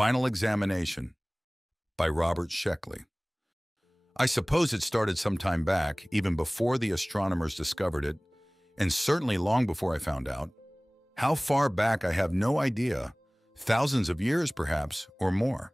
Final Examination by Robert Sheckley. I suppose it started some time back, even before the astronomers discovered it, and certainly long before I found out. How far back I have no idea, thousands of years perhaps, or more.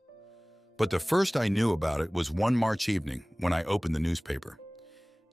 But the first I knew about it was one March evening when I opened the newspaper.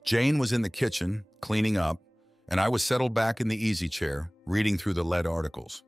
Jane was in the kitchen, cleaning up, and I was settled back in the easy chair, reading through the lead articles.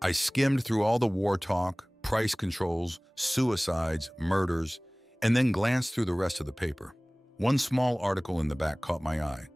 I skimmed through all the war talk, price controls, suicides, murders, and then glanced through the rest of the paper. One small article in the back caught my eye.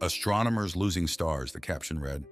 Astronomers losing stars, the caption read.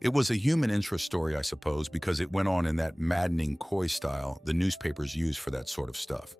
It was a human interest story, I suppose, because it went on in that maddening coy style the newspapers use for that sort of stuff.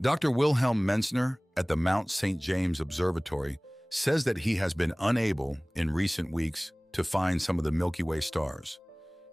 Dr. Wilhelm Mentzner at the Mount St. James Observatory says that he has been unable, in recent weeks, to find some of the Milky Way stars.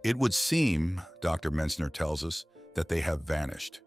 It would seem, Dr. Mentzner tells us, that they have vanished.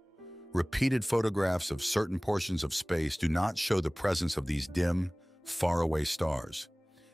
Repeated photographs of certain portions of space do not show the presence of these dim, faraway stars.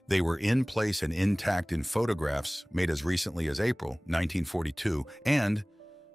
They were in place and intact in photographs made as recently as April 1942, and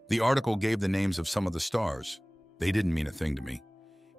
the article gave the names of some of the stars. They didn't mean a thing to me,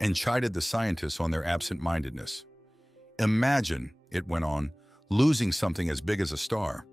and chided the scientists on their absent-mindedness. Imagine, it went on, losing something as big as a star.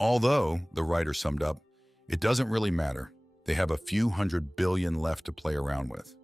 Although, the writer summed up, it doesn't really matter. They have a few hundred billion left to play around with.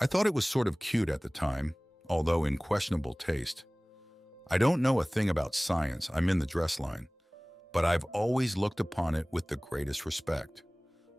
I thought it was sort of cute at the time, although in questionable taste. I don't know a thing about science, I'm in the dress line, but I've always looked upon it with the greatest respect.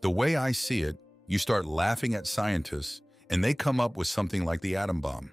The way I see it, you start laughing at scientists and they come up with something like the atom bomb.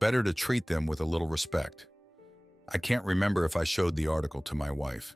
Better to treat them with a little respect. I can't remember if I showed the article to my wife.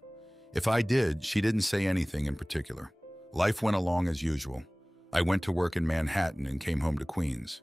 If I did, she didn't say anything in particular. Life went along as usual. I went to work in Manhattan and came home to Queens.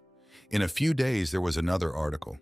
In a few days, there was another article.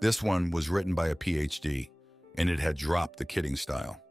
This one was written by a PhD, and it had dropped the kidding style.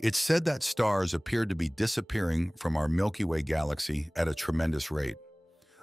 It said that stars appeared to be disappearing from our Milky Way galaxy at a tremendous rate.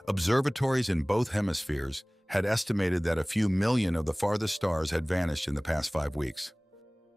Observatories in both hemispheres had estimated that a few million of the farthest stars had vanished in the past five weeks.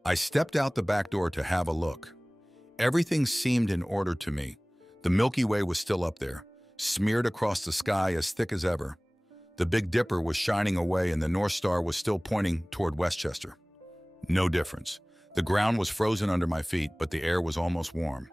I stepped out the back door to have a look. Everything seemed in order to me, the Milky Way was still up there, smeared across the sky as thick as ever. The Big Dipper was shining away and the North Star was still pointing toward Westchester. No difference. The ground was frozen under my feet, but the air was almost warm.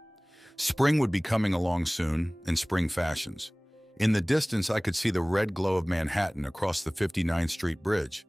Spring would be coming along soon, in spring fashions. In the distance, I could see the red glow of Manhattan across the 59th Street Bridge.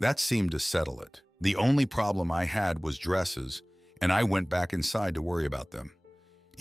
That seemed to settle it. The only problem I had was dresses, and I went back inside to worry about them.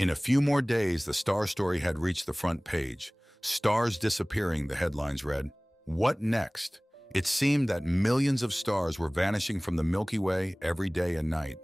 In a few more days, the star story had reached the front page. Stars disappearing, the headlines read. What next? It seemed that millions of stars were vanishing from the Milky Way every day and night.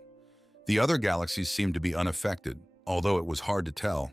The other galaxies seemed to be unaffected, although it was hard to tell.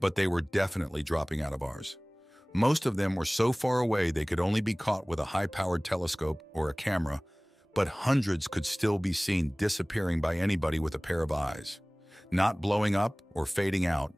But they were definitely dropping out of ours. Most of them were so far away they could only be caught with a high-powered telescope or a camera, but hundreds could still be seen disappearing by anybody with a pair of eyes not blowing up or fading out,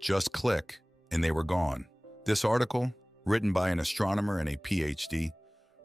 just click and they were gone. This article, written by an astronomer and a PhD,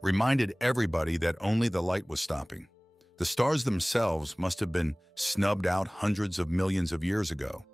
reminded everybody that only the light was stopping. The stars themselves must have been snubbed out hundreds of millions of years ago,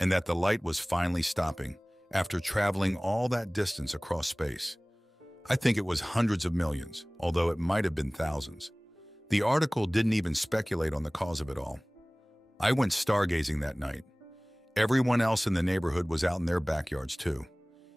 and that the light was finally stopping after traveling all that distance across space. I think it was hundreds of millions, although it might have been thousands. The article didn't even speculate on the cause of it all. I went stargazing that night. Everyone else in the neighborhood was out in their backyards too.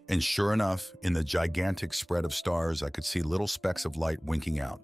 And sure enough, in the gigantic spread of stars, I could see little specks of light winking out.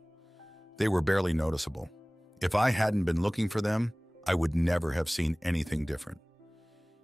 They were barely noticeable. If I hadn't been looking for them, I would never have seen anything different.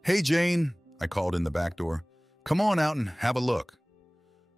Hey, Jane, I called in the back door. Come on out and have a look.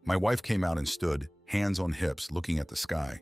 My wife came out and stood, hands on hips, looking at the sky.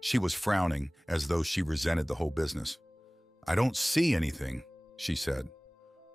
She was frowning as though she resented the whole business. I don't see anything, she said.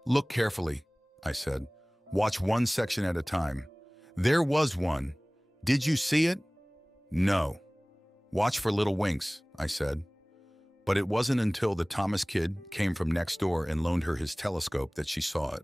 Look carefully, I said. Watch one section at a time. There was one. Did you see it? No. Watch for little winks, I said. But it wasn't until the Thomas kid came from next door and loaned her his telescope that she saw it.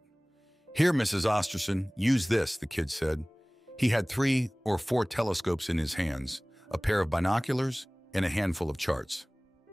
Here, Mrs. Osterson, use this, the kid said. He had three or four telescopes in his hands, a pair of binoculars, and a handful of charts.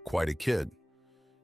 Quite a kid.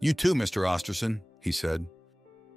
You too, Mr. Osterson, he said.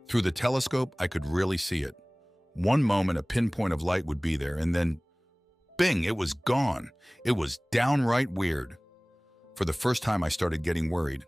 Through the telescope, I could really see it. One moment, a pinpoint of light would be there, and then, bing, it was gone. It was downright weird. For the first time, I started getting worried.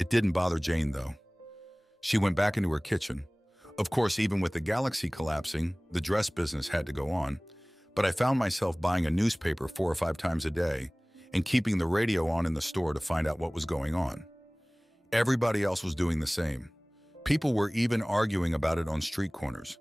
It didn't bother Jane, though. She went back into her kitchen. Of course, even with the galaxy collapsing, the dress business had to go on. But I found myself buying a newspaper four or five times a day and keeping the radio on in the store to find out what was going on. Everybody else was doing the same. People were even arguing about it on street corners.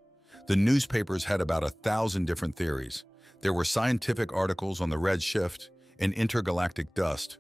The newspapers had about a thousand different theories. There were scientific articles on the red shift and intergalactic dust.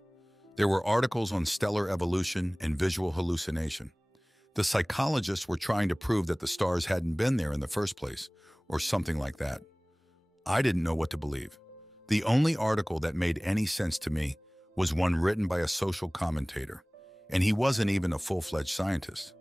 There were articles on stellar evolution and visual hallucination. The psychologists were trying to prove that the stars hadn't been there in the first place, or something like that. I didn't know what to believe. The only article that made any sense to me was one written by a social commentator, and he wasn't even a full-fledged scientist.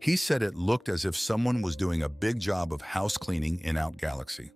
He said it looked as if someone was doing a big job of house cleaning in Out Galaxy.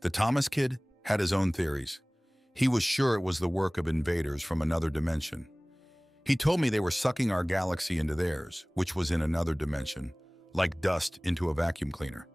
The Thomas kid had his own theories. He was sure it was the work of invaders from another dimension. He told me they were sucking our galaxy into theirs, which was in another dimension, like dust into a vacuum cleaner.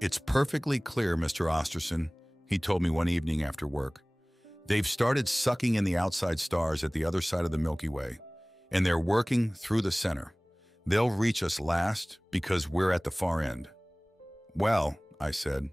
It's perfectly clear, Mr. Osterson, he told me one evening after work. They've started sucking in the outside stars at the other side of the Milky Way, and they're working through the center. They'll reach us last because we're at the far end. Well, I said.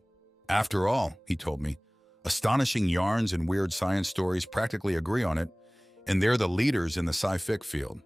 After all, he told me, astonishing yarns and weird science stories practically agree on it, and they're the leaders in the sci-fic field.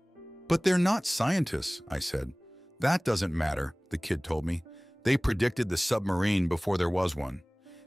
But they're not scientists, I said. That doesn't matter, the kid told me. They predicted the submarine before there was one.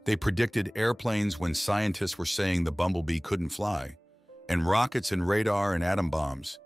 They predicted airplanes when scientists were saying the bumblebee couldn't fly, and rockets and radar and atom bombs.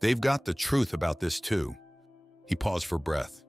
They've got the truth about this too. He paused for breath.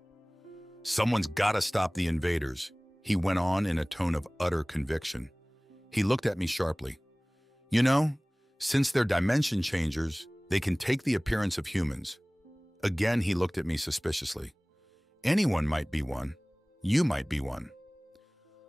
Someone's got to stop the invaders, he went on in a tone of utter conviction. He looked at me sharply. You know, since they're dimension changers, they can take the appearance of humans. Again, he looked at me suspiciously. Anyone might be one. You might be one.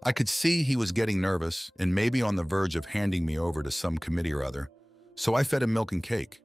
I could see he was getting nervous and maybe on the verge of handing me over to some committee or other, so I fed him milk and cake.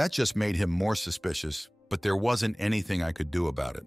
That just made him more suspicious, but there wasn't anything I could do about it.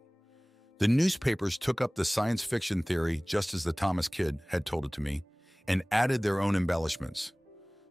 The newspapers took up the science fiction theory just as the Thomas kid had told it to me and added their own embellishments.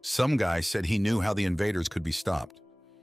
Some guy said he knew how the invaders could be stopped.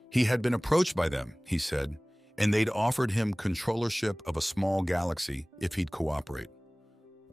He had been approached by them, he said, and they'd offered him controllership of a small galaxy if he'd cooperate.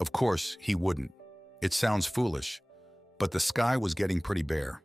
Of course, he wouldn't. It sounds foolish, but the sky was getting pretty bare.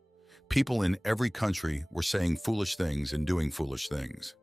People in every country were saying foolish things and doing foolish things.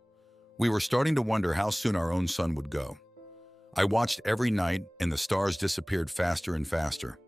We were starting to wonder how soon our own sun would go. I watched every night and the stars disappeared faster and faster.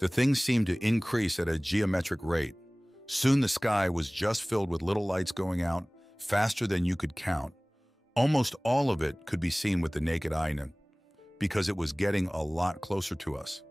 The things seemed to increase at a geometric rate. Soon the sky was just filled with little lights going out, faster than you could count. Almost all of it could be seen with the naked eye because it was getting a lot closer to us.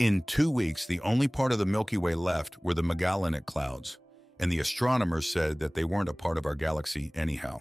In two weeks, the only part of the Milky Way left were the Magellanic Clouds, and the astronomers said that they weren't a part of our galaxy anyhow.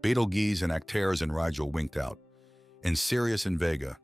Betelgeuse and Arcturus and Rigel winked out, and Sirius and Vega.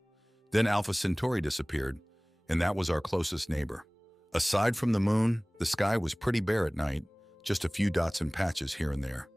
Then Alpha Centauri disappeared, and that was our closest neighbor. Aside from the moon, the sky was pretty bare at night, just a few dots and patches here and there.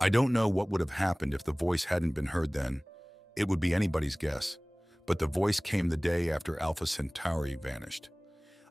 I don't know what would have happened if the voice hadn't been heard then, it would be anybody's guess, but the voice came the day after Alpha Centauri vanished.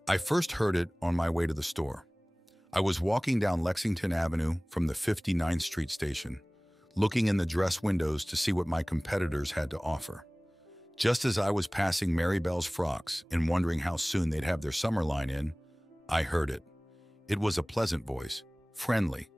I first heard it on my way to the store. I was walking down Lexington Avenue from the 59th Street station, looking in the dress windows to see what my competitors had to offer. Just as I was passing Mary Bell's frocks and wondering how soon they'd have their summer line in, I heard it. It was a pleasant voice, friendly.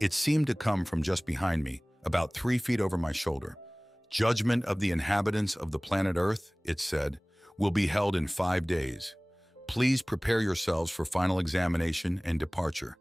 It seemed to come from just behind me, about three feet over my shoulder, Judgment of the inhabitants of the planet Earth, it said, will be held in five days. Please prepare yourselves for final examination and departure.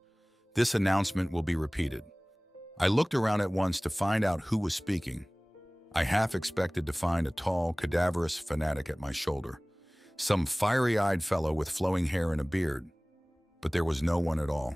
This announcement will be repeated. I looked around at once to find out who was speaking. I half expected to find a tall, cadaverous fanatic at my shoulder, some fiery-eyed fellow with flowing hair and a beard. But there was no one at all.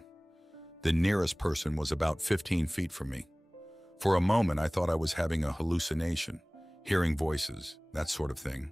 The nearest person was about 15 feet from me. For a moment, I thought I was having a hallucination, hearing voices, that sort of thing.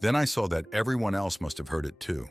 Then I saw that everyone else must have heard it too.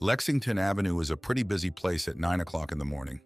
Lexington Avenue is a pretty busy place at 9 o'clock in the morning.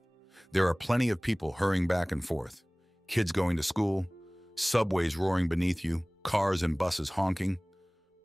There are plenty of people hurrying back and forth, kids going to school, subways roaring beneath you, cars and buses honking.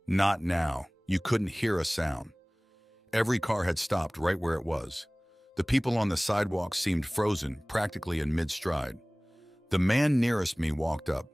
Not now. You couldn't hear a sound. Every car had stopped right where it was. The people on the sidewalk seemed frozen, practically in mid-stride. The man nearest me walked up.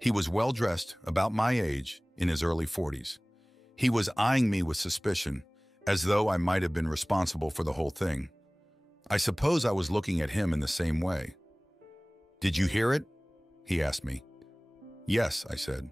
He was well-dressed, about my age, in his early 40s. He was eyeing me with suspicion, as though I might have been responsible for the whole thing. I suppose I was looking at him in the same way. Did you hear it? He asked me. Yes, I said.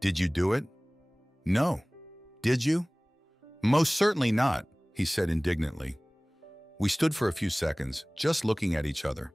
Did you do it? No. Did you? Most certainly not, he said indignantly. We stood for a few seconds, just looking at each other.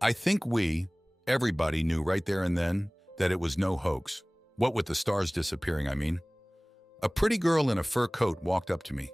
I think we, everybody, knew right there and then that it was no hoax. What with the stars disappearing, I mean. A pretty girl in a fur coat walked up to me.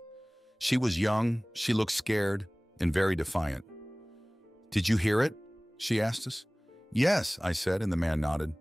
She was young, she looked scared, and very defiant. Did you hear it? She asked us. Yes, I said, and the man nodded.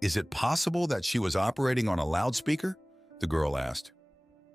Is it possible that she was operating on a loudspeaker? The girl asked.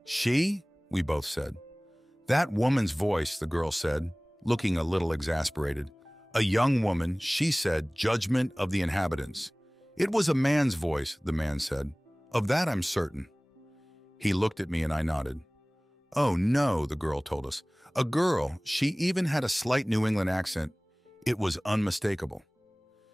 She? We both said. That woman's voice, the girl said, looking a little exasperated. A young woman, she said, judgment of the inhabitants. It was a man's voice, the man said. Of that I'm certain. He looked at me and I nodded. Oh, no, the girl told us. A girl, she even had a slight New England accent. It was unmistakable.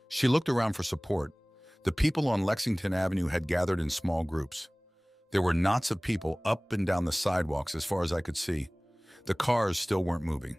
She looked around for support. The people on Lexington Avenue had gathered in small groups. There were knots of people up and down the sidewalks as far as I could see. The cars still weren't moving.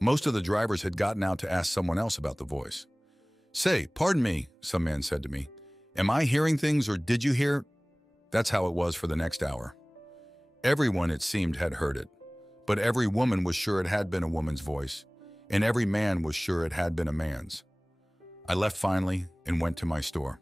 Most of the drivers had gotten out to ask someone else about the voice. Say, pardon me, some man said to me. Am I hearing things or did you hear? That's how it was for the next hour. Everyone, it seemed, had heard it. But every woman was sure it had been a woman's voice, and every man was sure it had been a man's. I left finally and went to my store.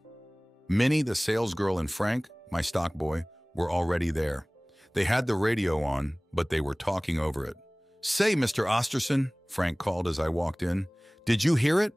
Minnie, the salesgirl, and Frank, my stock boy, were already there. They had the radio on, but they were talking over it. Say, Mr. Osterson, Frank called as I walked in, did you hear it?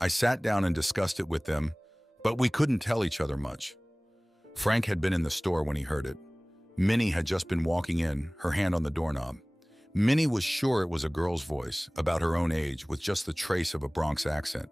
I sat down and discussed it with them, but we couldn't tell each other much. Frank had been in the store when he heard it. Minnie had just been walking in, her hand on the doorknob. Minnie was sure it was a girl's voice, about her own age, with just the trace of a Bronx accent.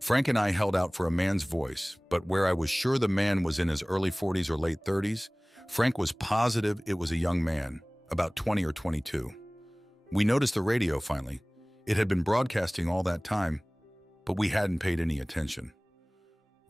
Frank and I held out for a man's voice, but where I was sure the man was in his early 40s or late 30s, Frank was positive it was a young man, about 20 or 22. We noticed the radio finally. It had been broadcasting all that time, but we hadn't paid any attention.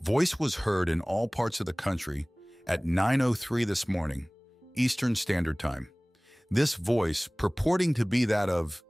Voice was heard in all parts of the country at 9.03 this morning, Eastern Standard Time. This voice, purporting to be that of,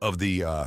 of the uh,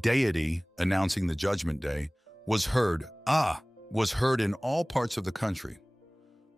deity announcing the Judgment Day, was heard, ah, was heard in all parts of the country.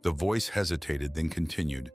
The voice hesitated, then continued.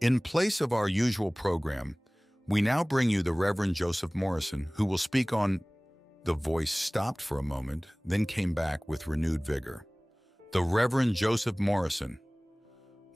In place of our usual program, we now bring you the Reverend Joseph Morrison, who will speak on... The voice stopped for a moment, then came back with renewed vigor. The Reverend Joseph Morrison.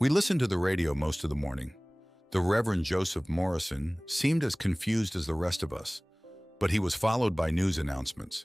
We listened to the radio most of the morning. The Reverend Joseph Morrison seemed as confused as the rest of us, but he was followed by news announcements.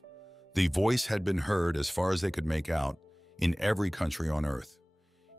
The voice had been heard as far as they could make out in every country on earth.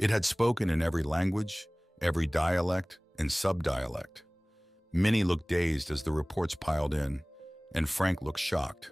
It had spoken in every language, every dialect, and subdialect. Minnie looked dazed as the reports piled in, and Frank looked shocked.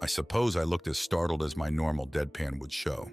I suppose I looked as startled as my normal deadpan would show.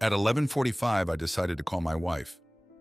At 11.45, I decided to call my wife.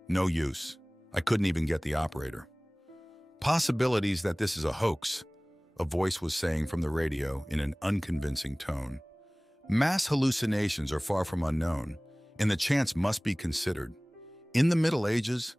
No use. I couldn't even get the operator. Possibilities that this is a hoax, a voice was saying from the radio in an unconvincing tone. Mass hallucinations are far from unknown, and the chance must be considered. In the Middle Ages,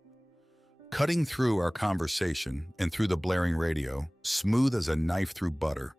cutting through our conversation and through the blaring radio, smooth as a knife through butter,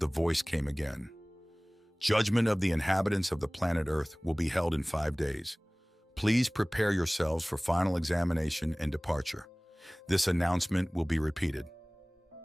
the voice came again. Judgment of the inhabitants of the planet Earth will be held in five days. Please prepare yourselves for final examination and departure. This announcement will be repeated.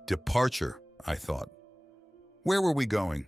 Departure I thought. Where were we going?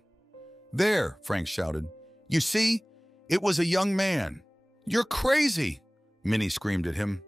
There, Frank shouted. You see? It was a young man. You're crazy, Minnie screamed at him.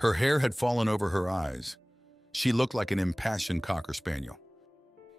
Her hair had fallen over her eyes. She looked like an impassioned cocker spaniel.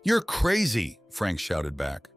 You're crazy, Frank shouted back.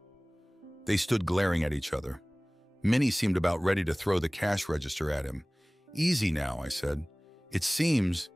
They stood glaring at each other. Minnie seemed about ready to throw the cash register at him. Easy now, I said. It seems,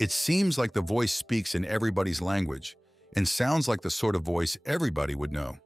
it seems like the voice speaks in everybody's language and sounds like the sort of voice everybody would know.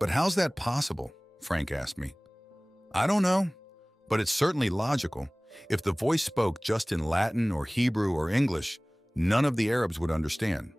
But how's that possible? Frank asked me. I don't know, but it's certainly logical. If the voice spoke just in Latin or Hebrew or English, none of the Arabs would understand,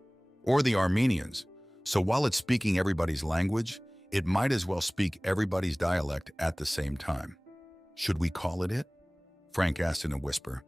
or the Armenians. So while it's speaking everybody's language, it might as well speak everybody's dialect at the same time. Should we call it it? Frank asked in a whisper.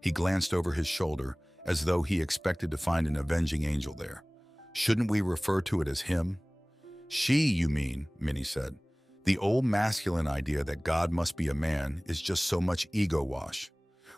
He glanced over his shoulder as though he expected to find an avenging angel there. Shouldn't we refer to it as him? She, you mean, Minnie said. The old masculine idea that God must be a man is just so much ego wash.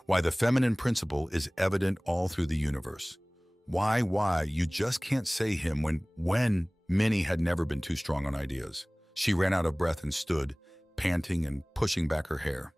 Why the feminine principle is evident all through the universe. Why, why, you just can't say him when, when Minnie had never been too strong on ideas. She ran out of breath and stood, panting and pushing back her hair.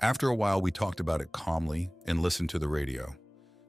After a while, we talked about it calmly and listened to the radio.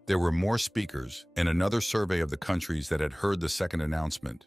There were more speakers and another survey of the countries that had heard the second announcement.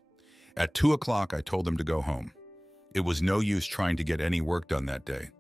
At 2 o'clock, I told them to go home. It was no use trying to get any work done that day.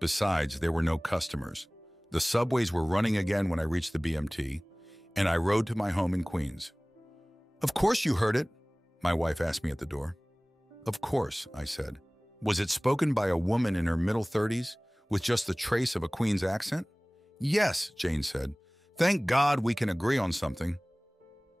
Besides, there were no customers. The subways were running again when I reached the BMT, and I rode to my home in Queens. Of course you heard it, my wife asked me at the door. Of course, I said. Was it spoken by a woman in her middle 30s with just the trace of a Queens accent? Yes, Jane said. Thank God we can agree on something.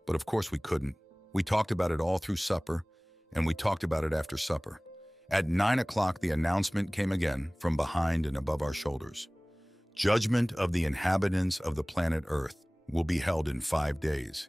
But of course we couldn't. We talked about it all through supper, and we talked about it after supper. At 9 o'clock, the announcement came again from behind and above our shoulders. Judgment of the inhabitants of the planet Earth will be held in five days.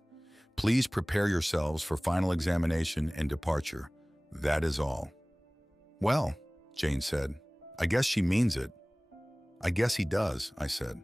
Please prepare yourselves for final examination and departure. That is all. Well, Jane said, I guess she means it. I guess he does, I said.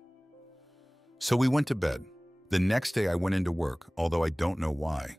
So we went to bed. The next day I went into work, although I don't know why.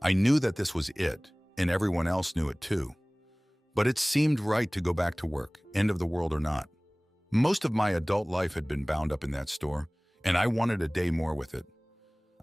I knew that this was it, and everyone else knew it too. But it seemed right to go back to work, end of the world or not. Most of my adult life had been bound up in that store, and I wanted a day more with it.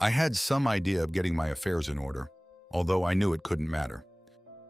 I had some idea of getting my affairs in order, although I knew it couldn't matter.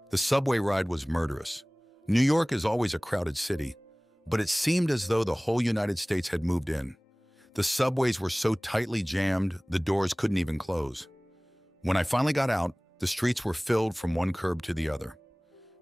The subway ride was murderous. New York is always a crowded city, but it seemed as though the whole United States had moved in. The subways were so tightly jammed, the doors couldn't even close. When I finally got out, the streets were filled from one curb to the other.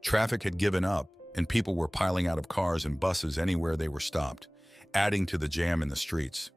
Traffic had given up, and people were piling out of cars and buses anywhere they were stopped, adding to the jam in the streets.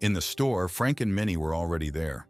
In the store, Frank and Minnie were already there.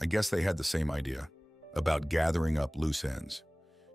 I guess they had the same idea, about gathering up loose ends.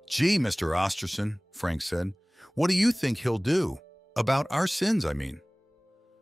Gee, Mr. Osterson, Frank said, what do you think he'll do? About our sins, I mean.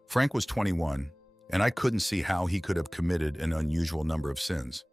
Frank was 21, and I couldn't see how he could have committed an unusual number of sins.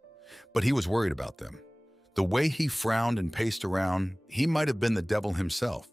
But he was worried about them. The way he frowned and paced around, he might have been the devil himself.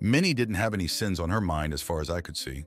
Minnie didn't have any sins on her mind as far as I could see.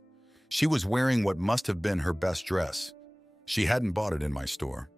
She was wearing what must have been her best dress. She hadn't bought it in my store.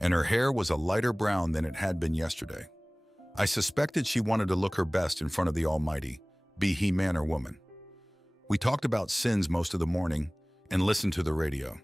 And her hair was a lighter brown than it had been yesterday. I suspected she wanted to look her best in front of the Almighty, be he man or woman. We talked about sins most of the morning and listened to the radio.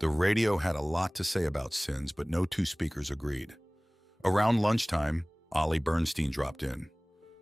The radio had a lot to say about sins, but no two speakers agreed. Around lunchtime, Ollie Bernstein dropped in.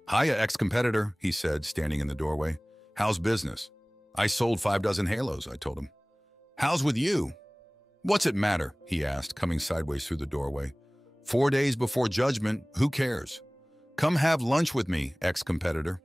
Hiya, ex-competitor, he said, standing in the doorway. How's business? I sold five dozen halos, I told him. How's with you? What's it matter? he asked, coming sideways through the doorway. Four days before judgment, who cares? Come have lunch with me, ex-competitor.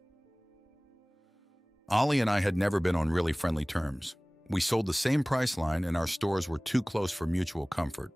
Ollie and I had never been on really friendly terms. We sold the same price line and our stores were too close for mutual comfort.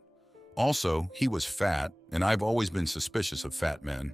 Also, he was fat, and I've always been suspicious of fat men.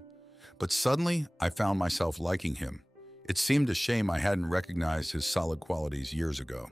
But suddenly, I found myself liking him. It seemed a shame I hadn't recognized his solid qualities years ago.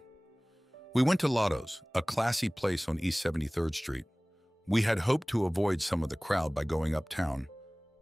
We went to Lotto's, a classy place on East 73rd Street. We had hoped to avoid some of the crowd by going uptown,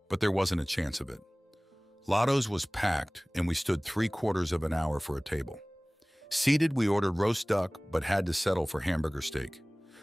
but there wasn't a chance of it. Lotto's was packed, and we stood three quarters of an hour for a table. Seated, we ordered roast duck, but had to settle for hamburger steak.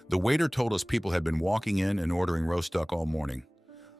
The waiter told us people had been walking in and ordering roast duck all morning.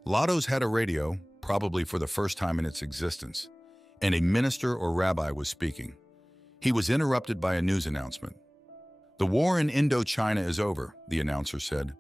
Lotto's had a radio, probably for the first time in its existence, and a minister or rabbi was speaking. He was interrupted by a news announcement. The war in Indochina is over, the announcer said.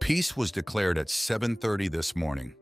Peace was declared at 7.30 this morning.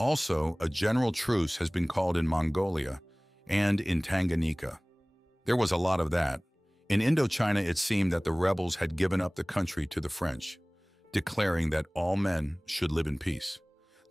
Also, a general truce has been called in Mongolia and in Tanganyika. There was a lot of that, in Indochina, it seemed that the rebels had given up the country to the French, declaring that all men should live in peace.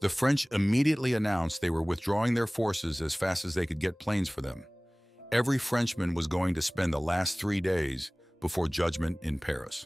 The French immediately announced they were withdrawing their forces as fast as they could get planes for them. Every Frenchman was going to spend the last three days before judgment in Paris.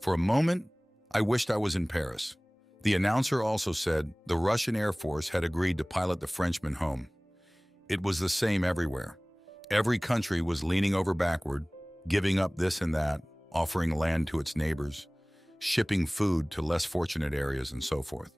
For a moment, I wished I was in Paris. The announcer also said the Russian Air Force had agreed to pilot the Frenchman home. It was the same everywhere. Every country was leaning over backward, giving up this and that, offering land to its neighbors, shipping food to less fortunate areas, and so forth.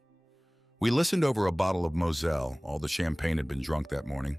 We listened over a bottle of Moselle, all the champagne had been drunk that morning.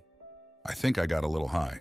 I think I got a little high.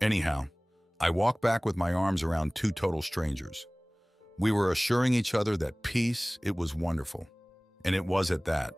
Anyhow, I walked back with my arms around two total strangers. We were assuring each other that peace, it was wonderful. And it was at that.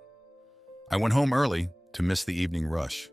I went home early to miss the evening rush.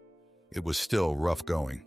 It was still rough going.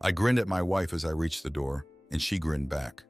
I grinned at my wife as I reached the door, and she grinned back.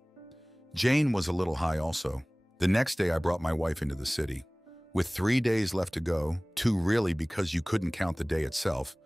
Jane was a little high also. The next day I brought my wife into the city. With three days left to go, two really because you couldn't count the day itself,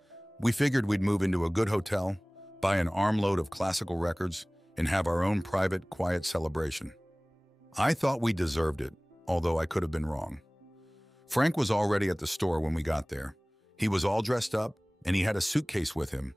we figured we'd move into a good hotel, buy an armload of classical records, and have our own private, quiet celebration. I thought we deserved it, although I could have been wrong. Frank was already at the store when we got there. He was all dressed up, and he had a suitcase with him.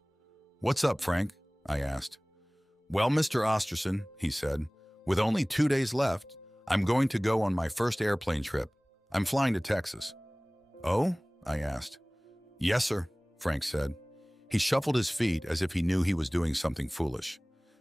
What's up, Frank? I asked. Well, Mr. Osterson, he said, with only two days left, I'm going to go on my first airplane trip. I'm flying to Texas. Oh? I asked. Yes, sir, Frank said. He shuffled his feet as if he knew he was doing something foolish.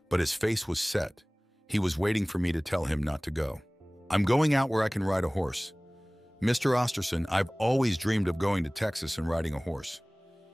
But his face was set. He was waiting for me to tell him not to go. I'm going out where I can ride a horse. Mr. Osterson, I've always dreamed of going to Texas and riding a horse.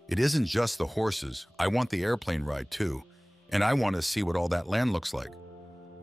It isn't just the horses. I want the airplane ride too, and I want to see what all that land looks like.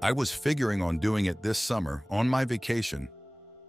I was figuring on doing it this summer on my vacation,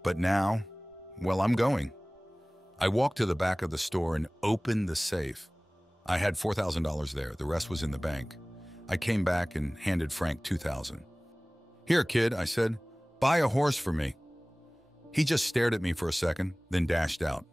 but now, well, I'm going. I walked to the back of the store and opened the safe. I had $4,000 there. The rest was in the bank. I came back and handed Frank 2000 Here, kid, I said, buy a horse for me. He just stared at me for a second, then dashed out.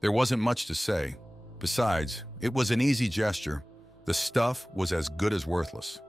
There wasn't much to say. Besides, it was an easy gesture. The stuff was as good as worthless.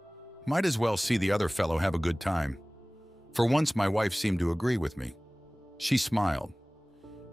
Might as well see the other fellow have a good time. For once, my wife seemed to agree with me. She smiled.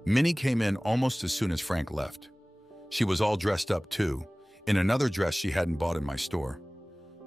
Minnie came in almost as soon as Frank left. She was all dressed up too, in another dress she hadn't bought in my store.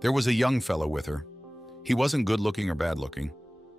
There was a young fellow with her. He wasn't good-looking or bad-looking,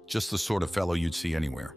just the sort of fellow you'd see anywhere.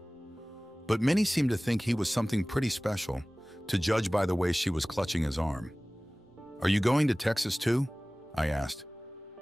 But Minnie seemed to think he was something pretty special, to judge by the way she was clutching his arm. Are you going to Texas too? I asked.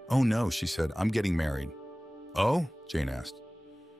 Oh no, she said, I'm getting married. Oh? Jane asked.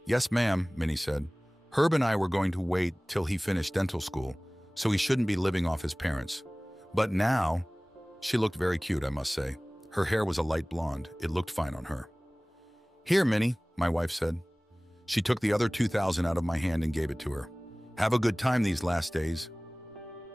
Yes, ma'am, Minnie said. Herb and I were going to wait till he finished dental school, so he shouldn't be living off his parents. But now, she looked very cute, I must say. Her hair was a light blonde. It looked fine on her. Here, Minnie, my wife said. She took the other 2,000 out of my hand and gave it to her. Have a good time these last days.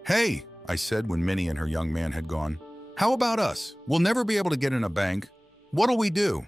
Hey, I said when Minnie and her young man had gone. How about us? We'll never be able to get in a bank, What'll we do?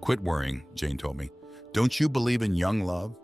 Quit worrying, Jane told me. Don't you believe in young love?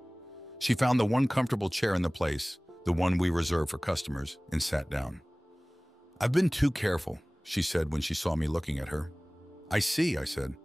She found the one comfortable chair in the place, the one we reserve for customers, and sat down. I've been too careful, she said when she saw me looking at her. I see, I said.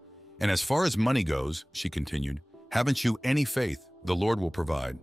And as far as money goes, she continued, haven't you any faith the Lord will provide?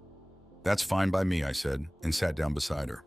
That's fine by me, I said, and sat down beside her.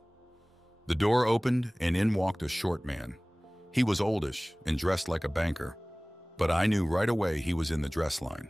The door opened, and in walked a short man. He was oldish and dressed like a banker, but I knew right away he was in the dress line.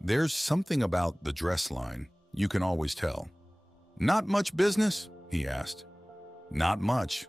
There's something about the dress line, you can always tell. Not much business? he asked. Not much.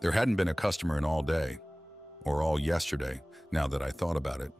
There hadn't been a customer in all day, or all yesterday, now that I thought about it.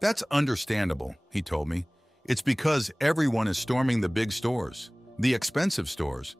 That's understandable, he told me. It's because everyone is storming the big stores, the expensive stores.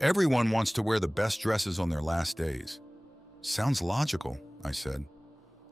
Everyone wants to wear the best dresses on their last days. Sounds logical, I said.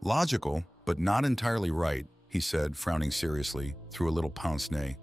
Logical, but not entirely right, he said, frowning seriously through a little pince-nez.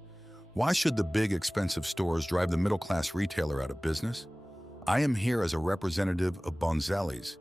Why should the big, expensive stores drive the middle-class retailer out of business? I am here as a representative of Bonzelli's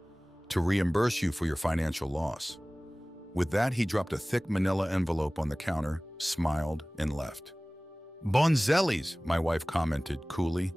to reimburse you for your financial loss. With that, he dropped a thick manila envelope on the counter, smiled, and left. Bonzelli's, my wife commented coolly.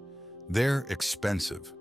They're expensive.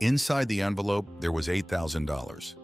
Inside the envelope, there was $8,000.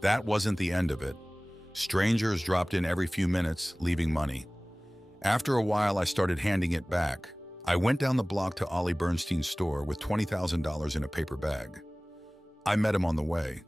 That wasn't the end of it. Strangers dropped in every few minutes, leaving money. After a while, I started handing it back. I went down the block to Ollie Bernstein's store with $20,000 in a paper bag. I met him on the way.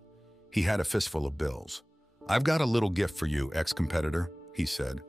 He had a fistful of bills. I've got a little gift for you, ex-competitor, he said.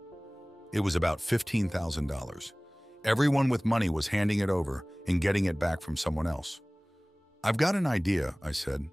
It was about $15,000. Everyone with money was handing it over and getting it back from someone else. I've got an idea, I said.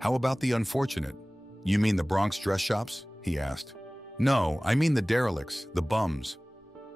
How about the unfortunate? You mean the Bronx dress shops? He asked. No, I mean the derelicts, the bums.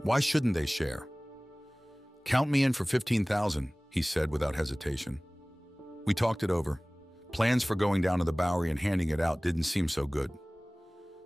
Why shouldn't they share? Count me in for 15,000, he said without hesitation. We talked it over. Plans for going down to the Bowery and handing it out didn't seem so good.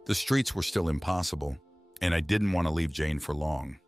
The streets were still impossible, and I didn't want to leave Jane for long.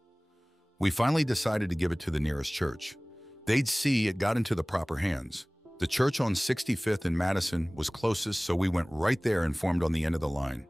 We finally decided to give it to the nearest church. They'd see it got into the proper hands. The church on 65th and Madison was closest, so we went right there and formed on the end of the line.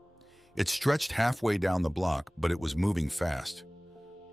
It stretched halfway down the block, but it was moving fast.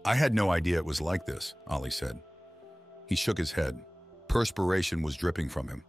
I had no idea it was like this, Ollie said. He shook his head. Perspiration was dripping from him.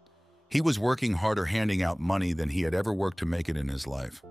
He was working harder handing out money than he had ever worked to make it in his life.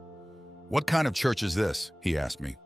What kind of church is this? he asked me.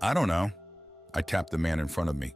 I don't know. I tapped the man in front of me.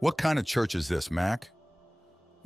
What kind of church is this, Mac?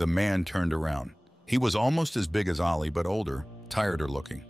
The man turned around. He was almost as big as Ollie, but older, tireder looking.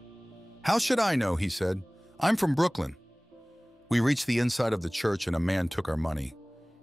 How should I know, he said. I'm from Brooklyn. We reached the inside of the church and a man took our money.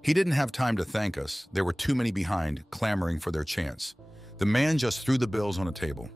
He didn't have time to thank us. There were too many behind, clamoring for their chance. The man just threw the bills on a table.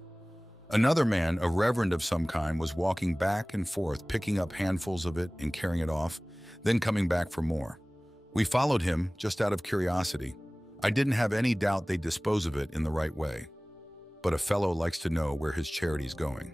Another man, a reverend of some kind, was walking back and forth, picking up handfuls of it and carrying it off, then coming back for more. We followed him just out of curiosity. I didn't have any doubt they'd dispose of it in the right way. But a fellow likes to know where his charity's going.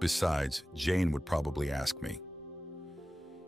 Besides, Jane would probably ask me.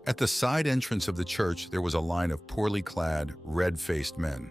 At the side entrance of the church, there was a line of poorly clad, red-faced men.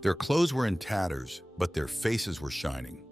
Their clothes were in tatters, but their faces were shining.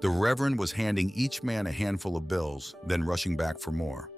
The Reverend was handing each man a handful of bills, then rushing back for more.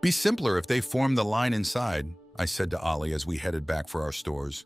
Be simpler if they formed the line inside, I said to Ollie as we headed back for our stores.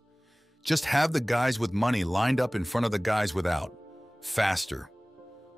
Just have the guys with money lined up in front of the guys without. Faster.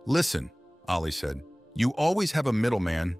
Listen, Ollie said, you always have a middleman.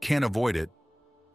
Can't avoid it.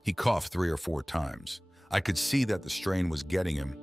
He coughed three or four times. I could see that the strain was getting him.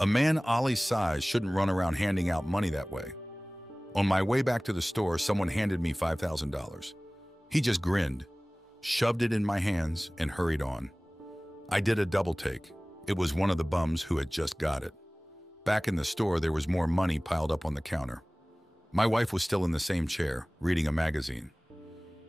A man Ollie's size shouldn't run around handing out money that way. On my way back to the store, someone handed me $5,000. He just grinned, shoved it in my hands, and hurried on. I did a double take. It was one of the bums who had just got it. Back in the store, there was more money piled up on the counter. My wife was still in the same chair, reading a magazine.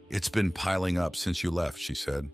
It's been piling up since you left, she said.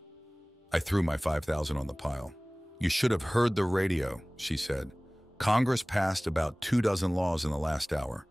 I threw my 5,000 on the pile. You should have heard the radio, she said. Congress passed about two dozen laws in the last hour.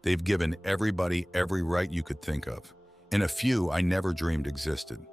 They've given everybody every right you could think of, and a few I never dreamed existed.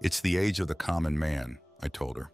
It's the age of the common man, I told her.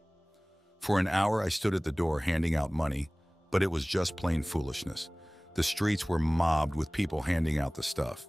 For an hour I stood at the door handing out money, but it was just plain foolishness. The streets were mobbed with people handing out the stuff.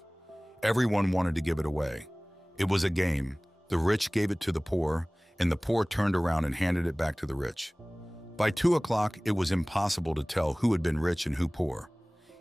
Everyone wanted to give it away. It was a game. The rich gave it to the poor, and the poor turned around and handed it back to the rich. By 2 o'clock, it was impossible to tell who had been rich and who poor.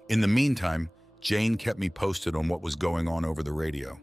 In the meantime, Jane kept me posted on what was going on over the radio.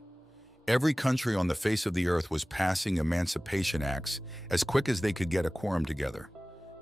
Every country on the face of the earth was passing emancipation acts as quick as they could get a quorum together.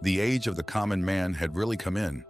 The age of the common man had really come in,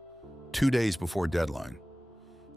two days before deadline.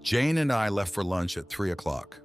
Jane and I left for lunch at 3 o'clock.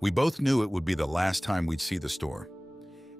We both knew it would be the last time we'd see the store.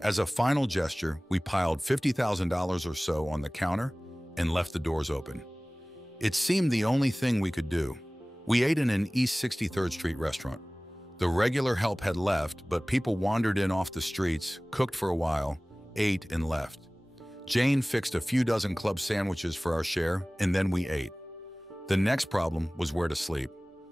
As a final gesture, we piled $50,000 or so on the counter and left the doors open. It seemed the only thing we could do. We ate in an East 63rd Street restaurant. The regular help had left, but people wandered in off the streets, cooked for a while, ate, and left. Jane fixed a few dozen club sandwiches for our share, and then we ate. The next problem was where to sleep.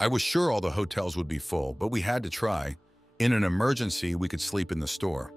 I was sure all the hotels would be full, but we had to try. In an emergency, we could sleep in the store.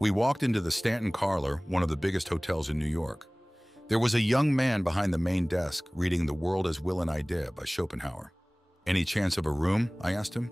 We walked into the Stanton Carlor, one of the biggest hotels in New York. There was a young man behind the main desk reading The World as Will and Idea by Schopenhauer. Any chance of a room? I asked him.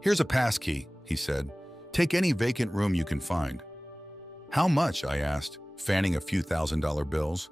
Here's a pass key, he said. Take any vacant room you can find. How much? I asked, fanning a few thousand dollar bills.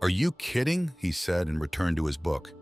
Are you kidding? he said and returned to his book.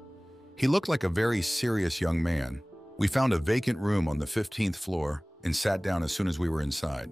He looked like a very serious young man. We found a vacant room on the 15th floor and sat down as soon as we were inside.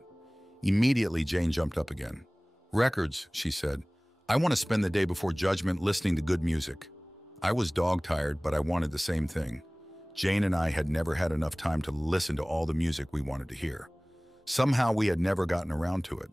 Immediately, Jane jumped up again. Records, she said. I want to spend the day before judgment listening to good music. I was dog-tired, but I wanted the same thing. Jane and I had never had enough time to listen to all the music we wanted to hear. Somehow we had never gotten around to it.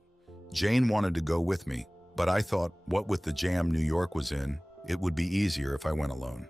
Jane wanted to go with me, but I thought, what with the jam New York was in, it would be easier if I went alone.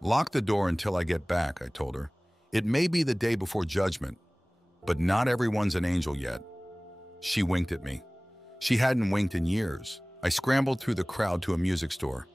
Lock the door until I get back, I told her. It may be the day before judgment, but not everyone's an angel yet. She winked at me. She hadn't winked in years. I scrambled through the crowd to a music store.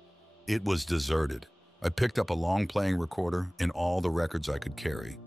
It was deserted. I picked up a long playing recorder and all the records I could carry.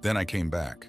Then I came back.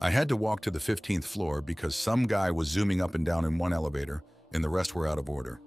I had to walk to the 15th floor because some guy was zooming up and down in one elevator and the rest were out of order.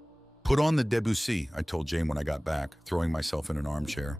Put on the Debussy, I told Jane when I got back, throwing myself in an armchair.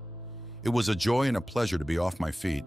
It was a joy and a pleasure to be off my feet.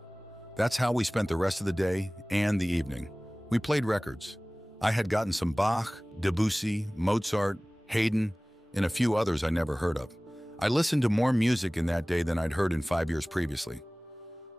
That's how we spent the rest of the day and the evening. We played records. I had gotten some Bach, Debussy, Mozart, Haydn, and a few others I never heard of. I listened to more music in that day than I'd heard in five years previously.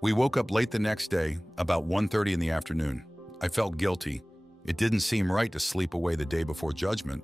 We woke up late the next day, about 1.30 in the afternoon. I felt guilty. It didn't seem right to sleep away the day before judgment.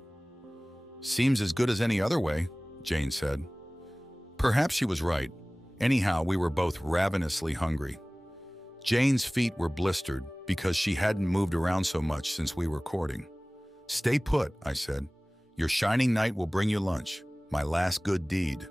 Seems as good as any other way, Jane said. Perhaps she was right. Anyhow, we were both ravenously hungry. Jane's feet were blistered because she hadn't moved around so much since we were courting. Stay put, I said. Your shining knight will bring you lunch, my last good deed.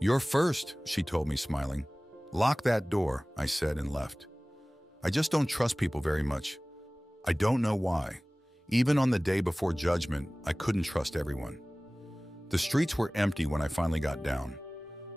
You're first, she told me, smiling. Lock that door, I said and left. I just don't trust people very much. I don't know why. Even on the day before judgment, I couldn't trust everyone. The streets were empty when I finally got down.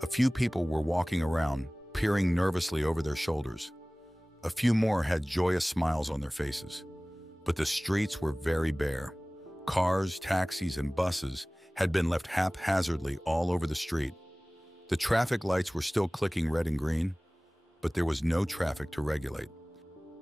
A few people were walking around, peering nervously over their shoulders. A few more had joyous smiles on their faces. But the streets were very bare. Cars, taxis, and buses had been left haphazardly all over the street. The traffic lights were still clicking red and green, but there was no traffic to regulate.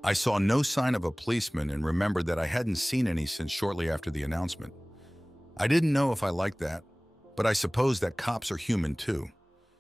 I saw no sign of a policeman and remembered that I hadn't seen any since shortly after the announcement. I didn't know if I liked that, but I suppose that cops are human too.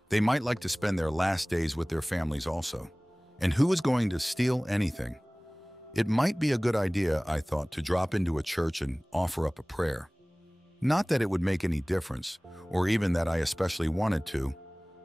They might like to spend their last days with their families also. And who is going to steal anything? It might be a good idea, I thought, to drop into a church and offer up a prayer. Not that it would make any difference, or even that I especially wanted to,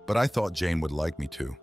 but I thought Jane would like me to.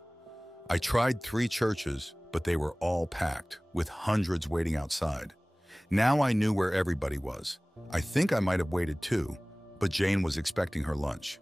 I tried three churches, but they were all packed, with hundreds waiting outside. Now I knew where everybody was. I think I might have waited too, but Jane was expecting her lunch.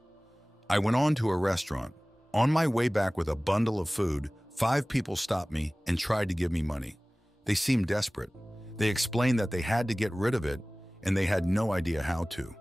I went on to a restaurant. On my way back with a bundle of food, five people stopped me and tried to give me money. They seemed desperate. They explained that they had to get rid of it and they had no idea how to.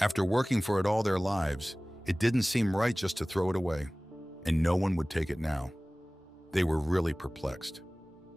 After working for it all their lives, it didn't seem right just to throw it away, and no one would take it now. They were really perplexed.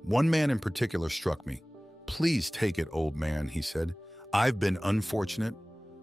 One man in particular struck me. Please take it, old man, he said. I've been unfortunate.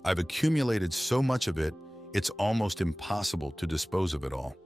I've accumulated so much of it, it's almost impossible to dispose of it all.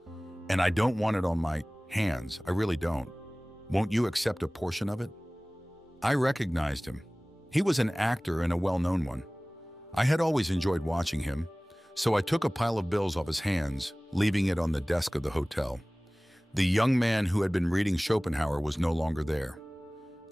And I don't want it on my hands. I really don't. Won't you accept a portion of it? I recognized him. He was an actor and a well-known one. I had always enjoyed watching him, so I took a pile of bills off his hands, leaving it on the desk of the hotel. The young man who had been reading Schopenhauer was no longer there.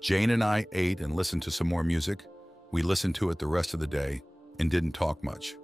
Jane and I ate and listened to some more music. We listened to it the rest of the day and didn't talk much.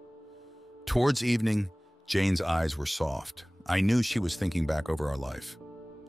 Towards evening, Jane's eyes were soft. I knew she was thinking back over our life.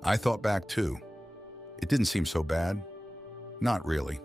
I thought back too. It didn't seem so bad. Not really.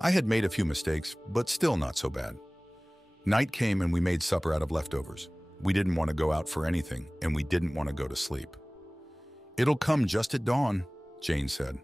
I had made a few mistakes, but still not so bad. Night came and we made supper out of leftovers. We didn't want to go out for anything, and we didn't want to go to sleep. It'll come just at dawn, Jane said.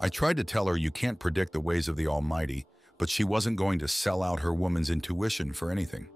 I tried to tell her you can't predict the ways of the Almighty, but she wasn't going to sell out her woman's intuition for anything.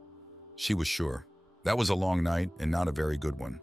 She was sure. That was a long night and not a very good one.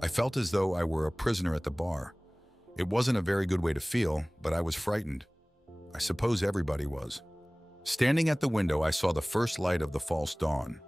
I felt as though I were a prisoner at the bar. It wasn't a very good way to feel, but I was frightened. I suppose everybody was. Standing at the window, I saw the first light of the false dawn.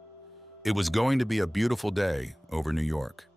It was going to be a beautiful day over New York.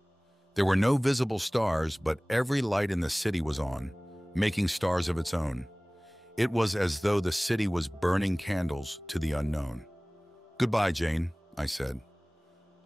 There were no visible stars, but every light in the city was on, making stars of its own. It was as though the city was burning candles to the unknown. Goodbye, Jane, I said.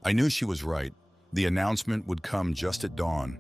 I knew she was right. The announcement would come just at dawn.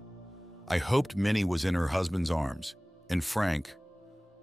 I hoped Minnie was in her husband's arms, and Frank,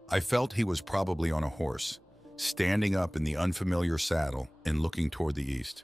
I felt he was probably on a horse, standing up in the unfamiliar saddle and looking toward the east.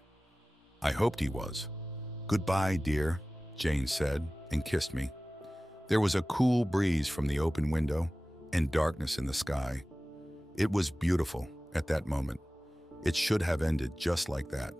I hoped he was. Goodbye, dear, Jane said and kissed me. There was a cool breeze from the open window and darkness in the sky. It was beautiful at that moment. It should have ended just like that.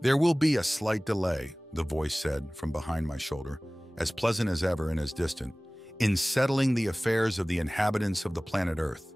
There will be a slight delay, the voice said from behind my shoulder, as pleasant as ever and as distant, in settling the affairs of the inhabitants of the planet Earth.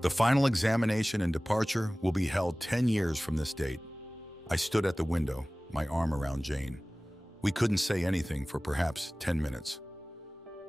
The final examination and departure will be held 10 years from this date. I stood at the window, my arm around Jane. We couldn't say anything for perhaps 10 minutes.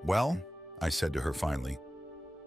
Well, I said to her finally.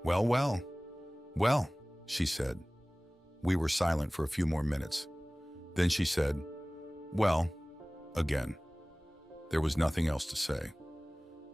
Well, well. Well, she said. We were silent for a few more minutes. Then she said, Well, again. There was nothing else to say.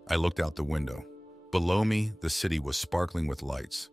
I looked out the window. Below me, the city was sparkling with lights.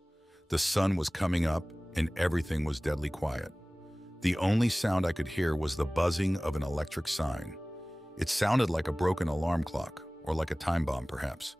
The sun was coming up and everything was deadly quiet. The only sound I could hear was the buzzing of an electric sign. It sounded like a broken alarm clock, or like a time bomb perhaps.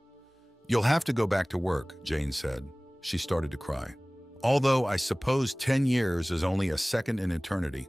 You'll have to go back to work, Jane said. She started to cry. Although I suppose 10 years is only a second in eternity.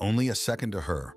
Only a second to her.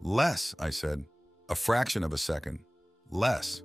Less, I said. A fraction of a second. Less.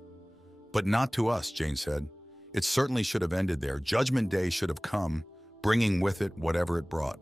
But not to us, Jane said. It certainly should have ended there. Judgment Day should have come, bringing with it whatever it brought.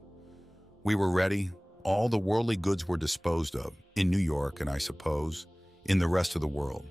We were ready. All the worldly goods were disposed of, in New York and I suppose, in the rest of the world.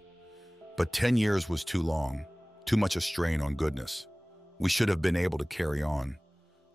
But 10 years was too long, too much a strain on goodness. We should have been able to carry on.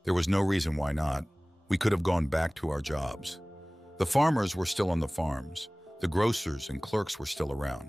There was no reason why not. We could have gone back to our jobs. The farmers were still on the farms. The grocers and clerks were still around.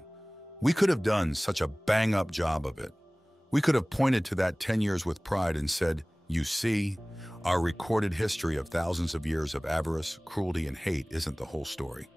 We could have done such a bang-up job of it. We could have pointed to that 10 years with pride and said, you see, our recorded history of thousands of years of avarice, cruelty, and hate isn't the whole story.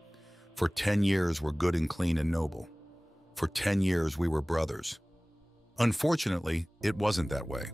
For 10 years we're good and clean and noble. For 10 years we were brothers. Unfortunately, it wasn't that way.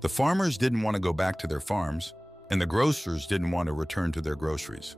The farmers didn't want to go back to their farms, and the grocers didn't want to return to their groceries.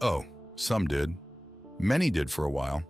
Oh, some did. Many did for a while.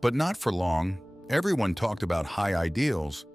But not for long. Everyone talked about high ideals,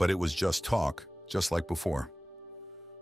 but it was just talk, just like before.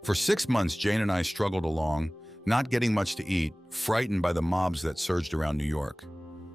For six months, Jane and I struggled along, not getting much to eat, frightened by the mobs that surged around New York.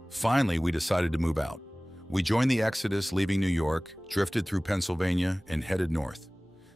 Finally, we decided to move out. We joined the exodus, leaving New York, drifted through Pennsylvania, and headed north.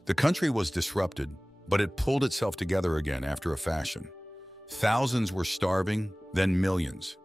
The country was disrupted, but it pulled itself together again after a fashion. Thousands were starving, then millions.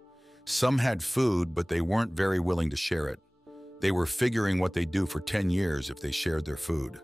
Some had food, but they weren't very willing to share it. They were figuring what they'd do for 10 years if they shared their food.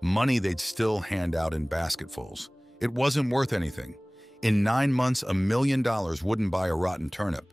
Money they'd still hand out in basketfuls. It wasn't worth anything. In nine months, a million dollars wouldn't buy a rotten turnip.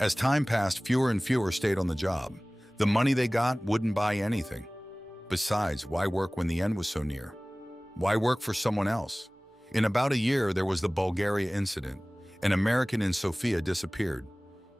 As time passed, fewer and fewer stayed on the job. The money they got wouldn't buy anything. Besides, why work when the end was so near? Why work for someone else? In about a year, there was the Bulgaria incident. An American in Sofia disappeared.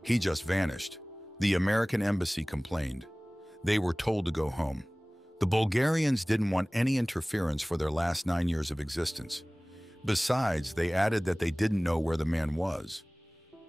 He just vanished. The American embassy complained. They were told to go home. The Bulgarians didn't want any interference for their last nine years of existence. Besides, they added that they didn't know where the man was.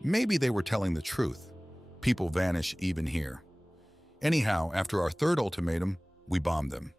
Maybe they were telling the truth. People vanish even here. Anyhow, after our third ultimatum, we bombed them.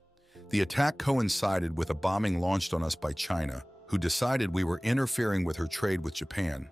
The attack coincided with a bombing launched on us by China, who decided we were interfering with her trade with Japan.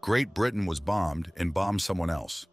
Great Britain was bombed and bombed someone else.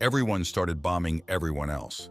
Everyone started bombing everyone else.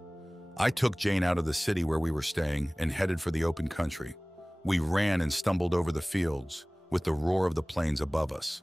I took Jane out of the city where we were staying and headed for the open country. We ran and stumbled over the fields with the roar of the planes above us.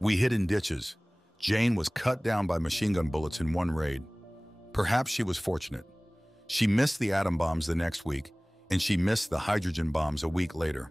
We hid in ditches. Jane was cut down by machine gun bullets in one raid. Perhaps she was fortunate. She missed the atom bombs the next week, and she missed the hydrogen bombs a week later.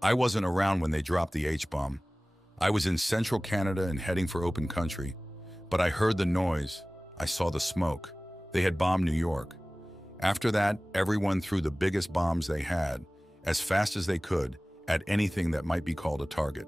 I wasn't around when they dropped the H-bomb. I was in central Canada and heading for open country, but I heard the noise. I saw the smoke. They had bombed New York. After that, everyone threw the biggest bombs they had, as fast as they could, at anything that might be called a target.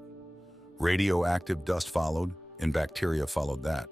Radioactive dust followed, and bacteria followed that.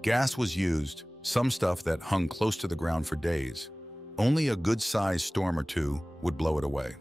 Gas was used, some stuff that hung close to the ground for days. Only a good-sized storm or two would blow it away.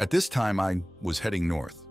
At this time, I was heading north.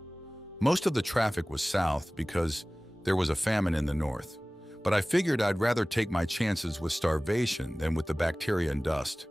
Most of the traffic was south because there was a famine in the north but I figured I'd rather take my chances with starvation than with the bacteria and dust.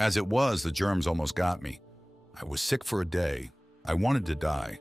As it was, the germs almost got me. I was sick for a day. I wanted to die.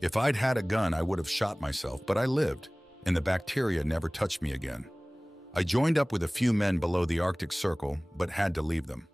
If I'd had a gun, I would have shot myself, but I lived, and the bacteria never touched me again. I joined up with a few men below the Arctic Circle, but had to leave them.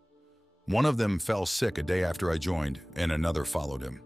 One of them fell sick a day after I joined, and another followed him.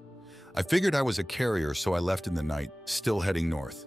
I figured I was a carrier, so I left in the night, still heading north.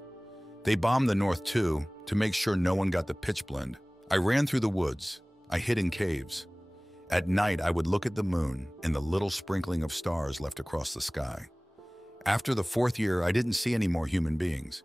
They bombed the north too, to make sure no one got the pitchblende. I ran through the woods. I hid in caves. At night, I would look at the moon and the little sprinkling of stars left across the sky. After the fourth year, I didn't see any more human beings.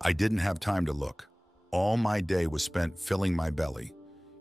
I didn't have time to look. All my day was spent filling my belly.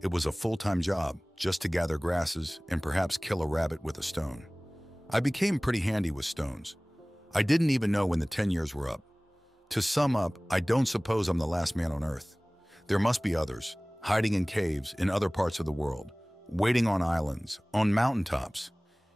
It was a full-time job, just to gather grasses and perhaps kill a rabbit with a stone. I became pretty handy with stones. I didn't even know when the 10 years were up. To sum up, I don't suppose I'm the last man on Earth. There must be others, hiding in caves in other parts of the world, waiting on islands, on mountaintops.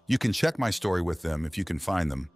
You can check my story with them if you can find them,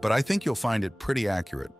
but I think you'll find it pretty accurate.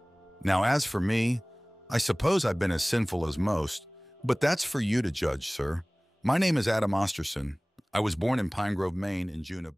Now, as for me, I suppose I've been as sinful as most, but that's for you to judge, sir. My name is Adam Osterson. I was born in Pine Grove, Maine in June of